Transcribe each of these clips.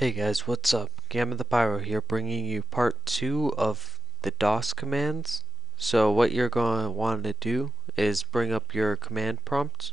Hey guys, what's up? Gamma the Pyro here bringing you part 2 of the DOS commands. So what you're going to want to do is bring up your command prompt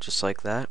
just like that.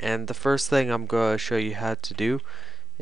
And the first thing I'm going to show you how to do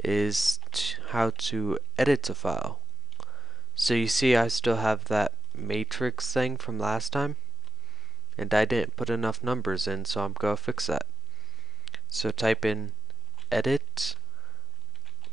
is how to edit a file. So you see I still have that matrix thing from last time and I didn't put enough numbers in so I'm going to fix that. So type in edit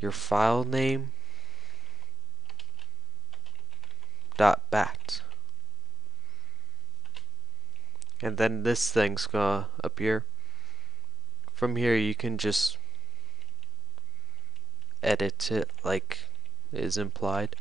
your file name dot bat. And then this thing's gonna appear. From here you can just edit it like is implied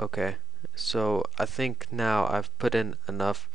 Okay, so I think now I've put in enough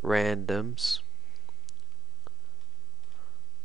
randoms.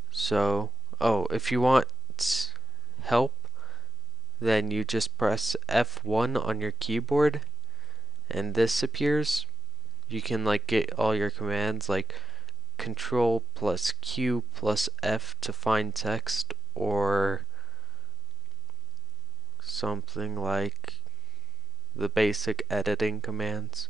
So, oh, if you want help, then you just press F1 on your keyboard and this appears. You can like get all your commands like control plus Q plus F to find text or something like the basic editing commands.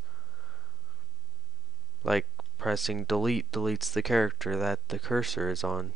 Like pressing delete deletes the character that the cursor is on.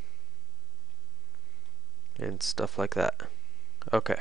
And stuff like that. Okay.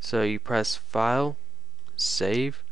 So you press file, save,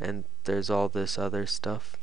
and there's all this other stuff.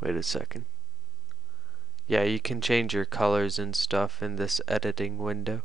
Wait a second. Yeah, you can change your colors and stuff in this editing window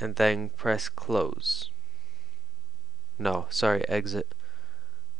and then press close. No, sorry, exit.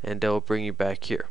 And it will bring you back here.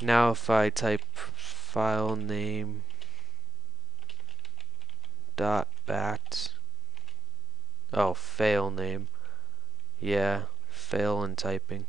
Now if I type file name dot bat oh fail name yeah fail in typing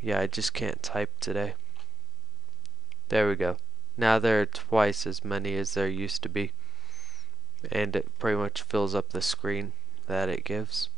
yeah I just can't type today there we go now there are twice as many as there used to be. And it pretty much fills up the screen that it gives.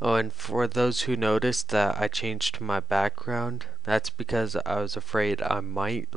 Oh, and for those who noticed that I changed my background, that's because I was afraid I might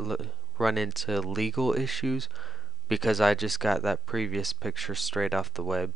run into legal issues because I just got that previous picture straight off the web.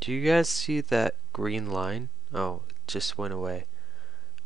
Do you guys see that green line? Oh, just went away.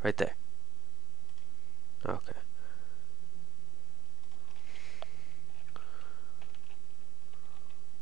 Right there. Okay.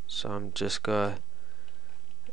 So I'm just gonna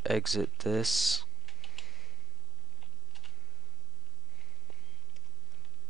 exit this.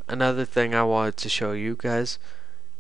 Another thing I wanted to show you guys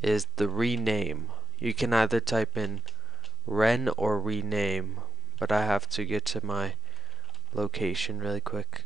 is the rename. You can either type in ren or rename, but I have to get to my location really quick.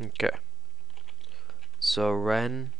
Okay. So ren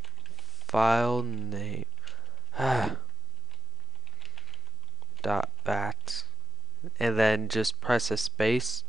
file name. Dot bat. And then just press a space.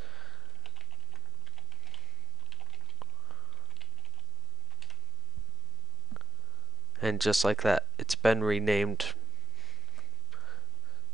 And just like that it's been renamed.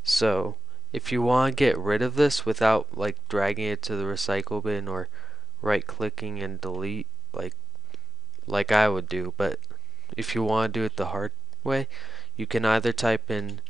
So if you want to get rid of this without like dragging it to the recycle bin or right clicking and delete like like I would do but if you want to do it the hard way you can either type in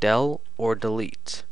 del or delete.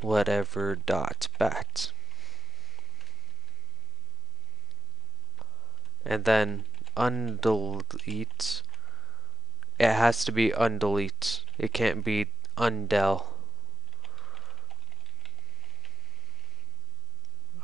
Whatever dot bat. And then undelete. It has to be undelete. It can't be undel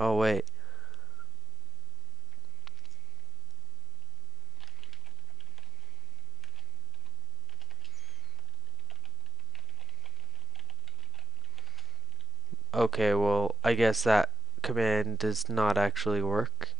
Oh, wait. Okay, well, I guess that command does not actually work.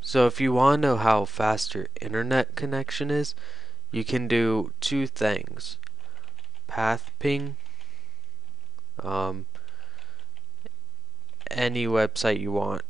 So if you want to know how fast your internet connection is, you can do two things. Path ping, um, any website you want.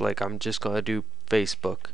Like I'm just going to do Facebook.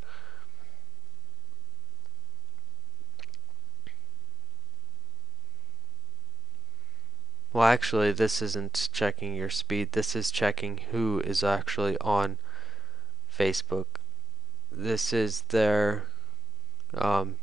Well, actually, this isn't checking your speed. This is checking who is actually on Facebook. This is their um,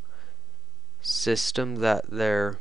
system that their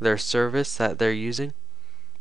their service that they're using.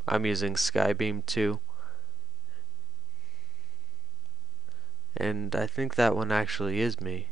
I'm using Skybeam 2. And I think that one actually is me.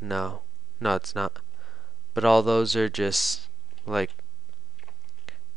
No. No, it's not. But all those are just like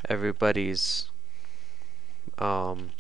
everybody's um,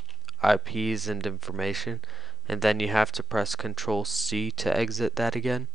IPs and information and then you have to press control C to exit that again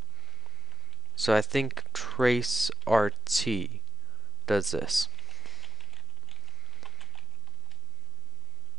so I think trace RT does this.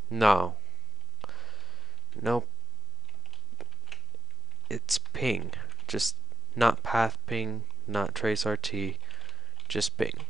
No. Nope. It's ping. Just not path ping not trace RT just ping.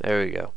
There we go.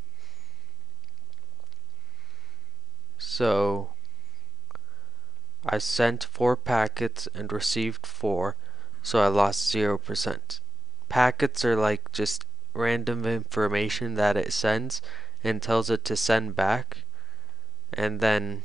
So I sent four packets and received four, so I lost 0%. Packets are like just random information that it sends and tells it to send back, and then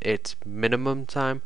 its minimum time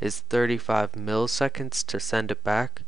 is 35 milliseconds to send it back,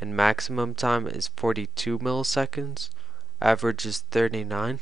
and maximum time is 42 milliseconds. Average is 39.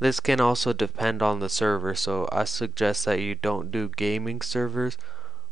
This can also depend on the server, so I suggest that you don't do gaming servers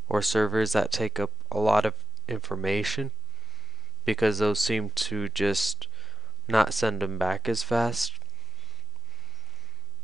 or servers that take up a lot of information because those seem to just not send them back as fast.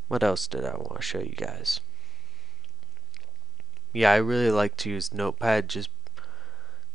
What else did I want to show you guys? Yeah, I really like to use Notepad just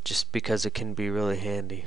just because it can be really handy.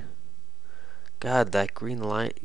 God, that green light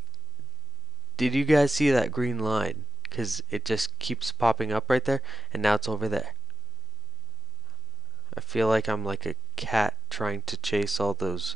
did you guys see that green line? Because it just keeps popping up right there, and now it's over there. I feel like I'm like a cat trying to chase all those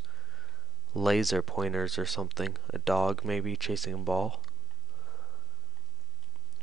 laser pointers or something. A dog maybe chasing a ball.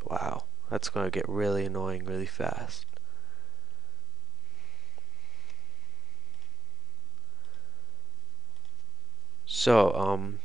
Wow, that's going to get really annoying really fast. So, um,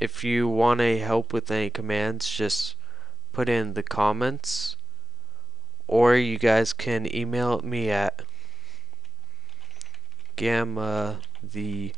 if you want a help with any commands, just put in the comments. Or you guys can email me at gamma the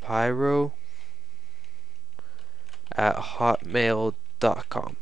pyro at hotmail.com.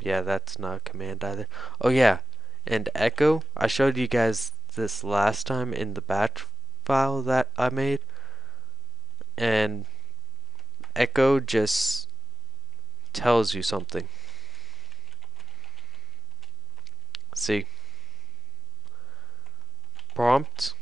Yeah, that's not a command either. Oh yeah, and echo. I showed you guys this last time in the batch file that I made and echo just tells you something see prompt.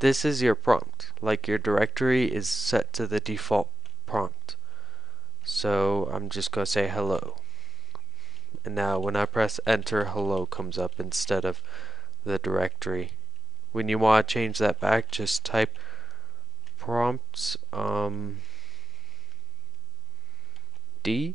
This is your prompt. Like your directory is set to the default prompt. So I'm just gonna say hello. And now when I press enter hello comes up instead of the directory. When you want to change that back just type prompt um, D.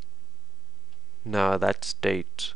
No that's date.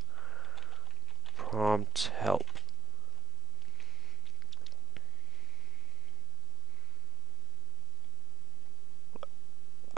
Prompt help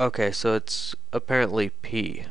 okay so it's apparently P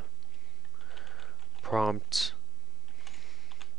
prompt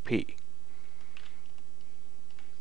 P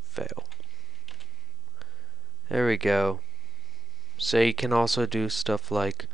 fail there we go. So you can also do stuff like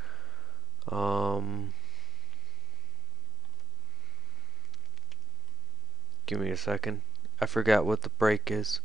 um, give me a second. I forgot what the break is.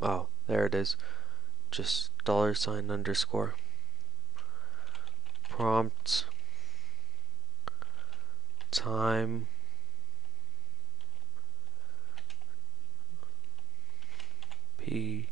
Oh, there it is. Just dollar sign underscore prompt time P.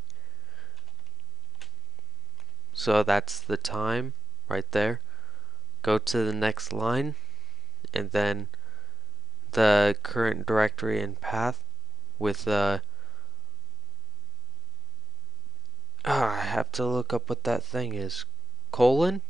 So that's the time right there. Go to the next line and then the current directory and path with the oh, I have to look up what that thing is. Colon?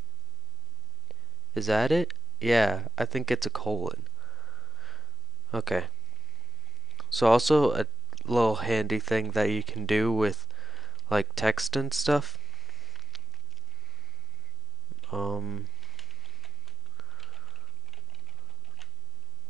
Is that it? Yeah, I think it's a colon. Okay. So also a little handy thing that you can do with like text and stuff. Um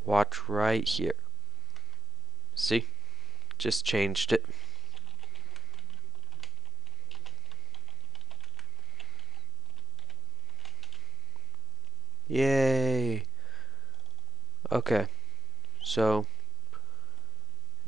watch right here. See? Just changed it. Yay! Okay, so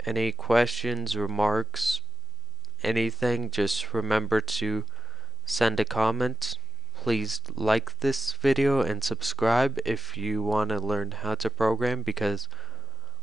any questions, remarks, anything, just remember to send a comment. Please like this video and subscribe if you want to learn how to program because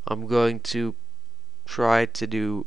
I'm going to try to do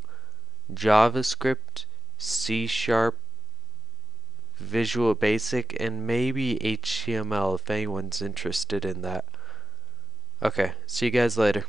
JavaScript, C Sharp, Visual Basic, and maybe HTML if anyone's interested in that. Okay, see you guys later.